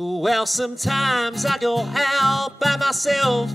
Well, sometimes I go out by myself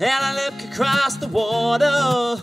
and I look across the water.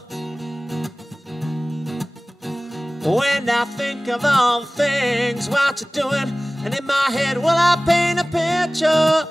When I think of all the things what you're doing, and in my head, well, I paint a picture.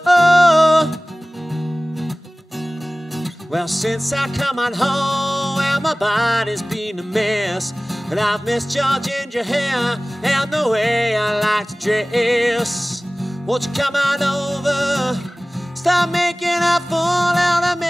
Well, since I come on home, well, my body's been a mess. And I've missed your ginger hair and the way I like to dress. Won't you come on over? Stop making a fool out of me.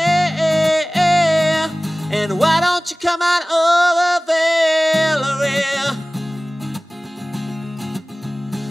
And why don't you come on over, Valerie?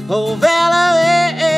Oh, Valerie.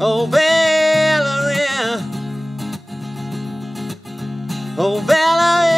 Oh, Valerie. Oh, Valerie.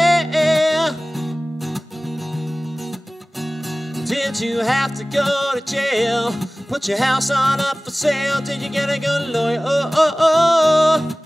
Did you have to go to jail? Put your house on up for sale? Did you get a good lawyer? Oh, oh, oh.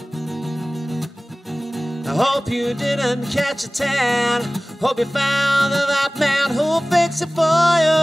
I hope you didn't catch a tan. Hope you found the right man who'll fix it for you.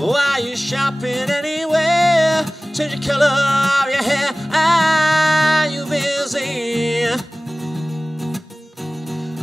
Why you shopping anywhere? Change the color of your hair. Are you busy?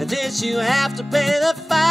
Did you have to pay the fine?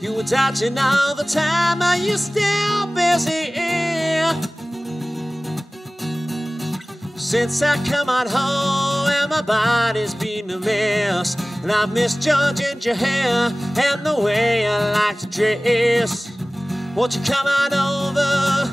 You were dodging all the time. Are you still busy? Since I come on home and my body's been a mess, and I've missed your hair and the way I like to dress. Won't you come on over?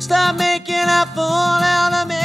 Stop making a fool out of me.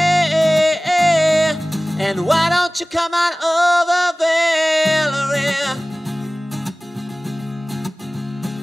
And why don't you come on over, Valerie?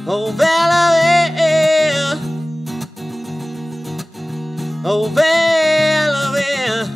Oh, Valerie. Oh, Valerie.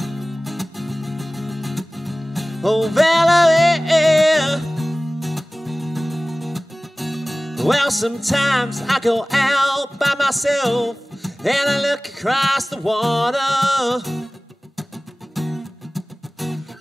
Oh, Valerie. Well, sometimes I go out by myself and I look across the water.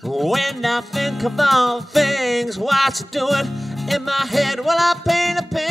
When I think of all things, what you're doing in my head, well, I paint a picture.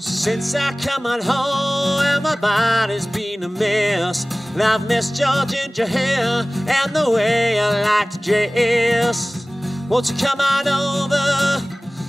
Since I come on home and my body's been a mess, and I've missed your ginger hair and the way I like to dress. Won't you come on over?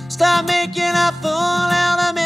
Stop making a fool out of me.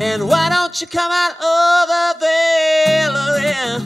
And why don't you come on over, Valerie?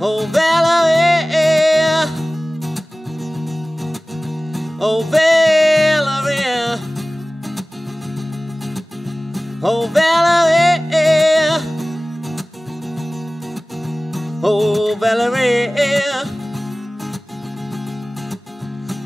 Oh, Valerie. Oh, Valerie. Oh, Valerie. Oh, Valerie.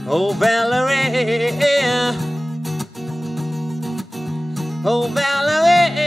Oh, Valerie. Oh, Valerie.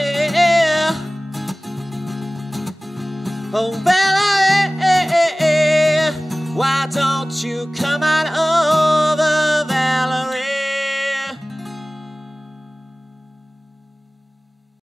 Oh, Valerie. Why don't you come out over?